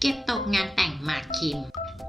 เก็บตกงานแต่งหมากคิม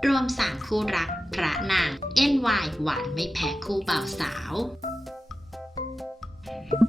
รวม 3 คู่รัก พระนาง เอ็นวายหวานไม่แพ้คู่บ่าวสาว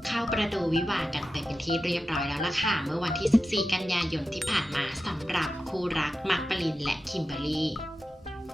เข้าประตูวิวากันไปเป็นที่เรียบร้อยแล้วล่ะค่ะ เมื่อวันที่ 14 กันยายนที่ผ่านมาสำหรับคู่รักมาร์คปรินและคิมเบอรี่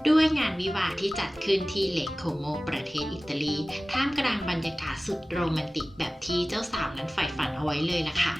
ด้วยงานวิวาที่จัดขึ้นที่เลกโคโมประเทศอิตาลี ท่ามกลางบรรยากาศสุดโรแมนติกแบบที่เจ้าสาวนั้นใฝ่ฝันเอาไว้เลยล่ะค่ะ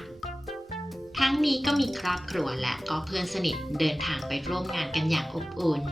ทั้งนี้ก็มีครอบครัวและก็เพื่อนสนิทเดินทางไปร่วมงานกันอย่างอบอุ่น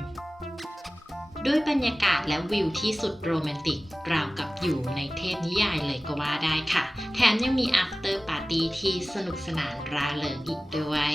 ด้วยบรรยากาศและวิวที่สุดโรแมนติก ราวกับอยู่ในเทพนิยายเลยก็ว่าได้ค่ะ แถมยังมี after party ที่สนุกสนานราเริงอีกด้วย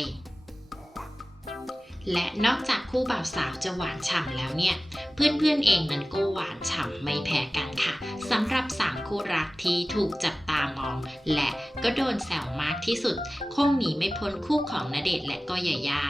และนอกจากคู่บ่าวสาวจะหวานฉ่ำแล้วเนี่ย เพื่อนๆเองนั้นก็หวานฉ่ำไม่แพ้กันค่ะสำหรับ 3 คู่รักที่ถูกจับตามอง และ ก็โดนแซวมากที่สุด คงหนีไม่พ้นคู่ของณเดชและก็ยายา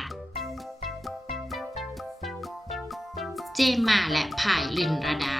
เจมาและพายลินระดา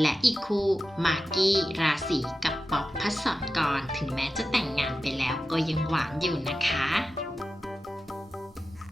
และอีกคู่มากกี้ราศีกับป๊อกพัศรกรถึงแม้จะแต่งงานไปแล้วก็ยังหวานอยู่นะคะ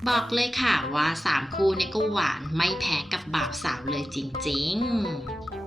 บอกเลยค่ะว่า 3 คู่เนี่ยก็หวานไม่แพ้กับบ่าวสาวเลยจริงๆ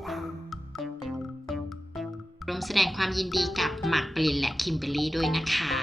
ร่วมแสดงความยินดีกับหมากปรินและคิมเบอรรี่ด้วยนะคะ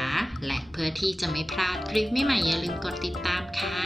และเพื่อที่จะไม่พลาดคลิปใหม่ๆอย่าลืมกดติดตามค่ะ